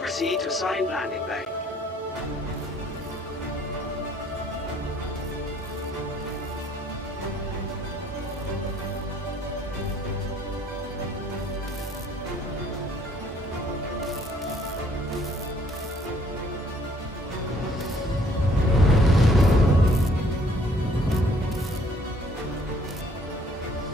proceed to assigned landing bay.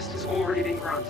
Request has already been granted.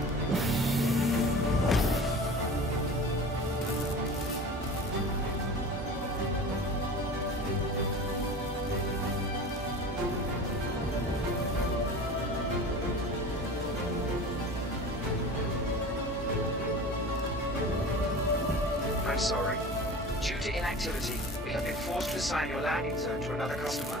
Inactivity, we have been forced to assign your landing zone to another customer.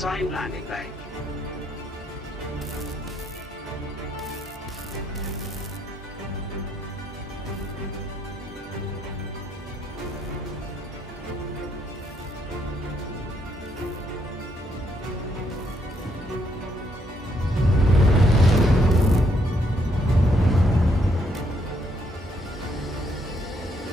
To landing bay.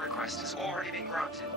request has already been granted.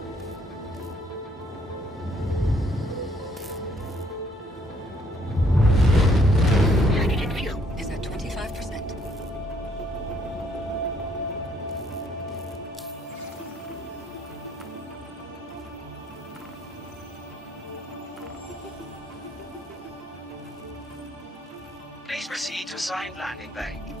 proceed to assigned landing bay.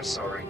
I'm sorry.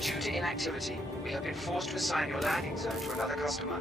Due to inactivity, we have been forced to assign your landing zone to another customer.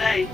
Have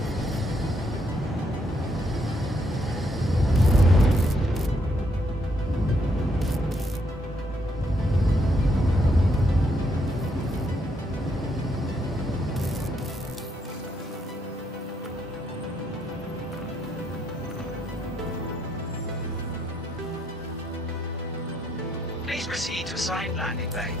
assigned landing eh, bay.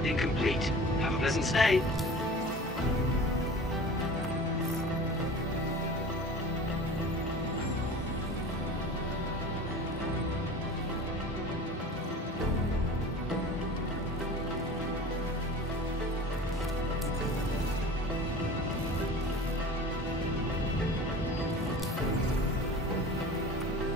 Landing complete. Have a pleasant stay.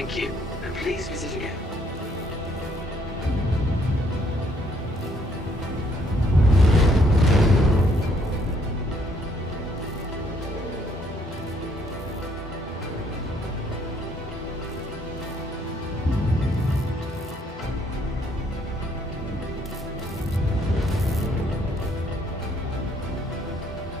Thank you, and please visit again.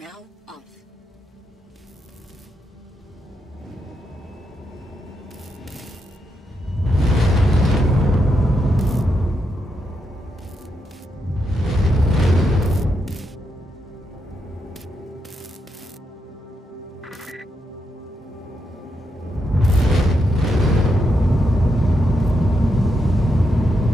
Now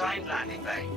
assigned landing bay.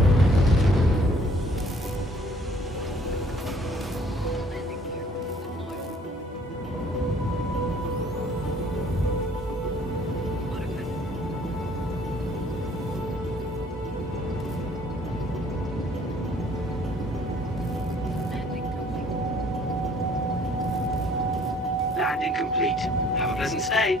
Landing complete. Have a pleasant stay.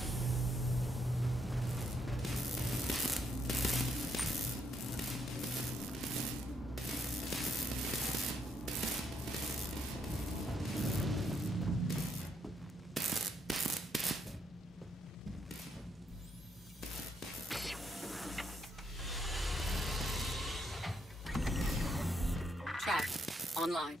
Online.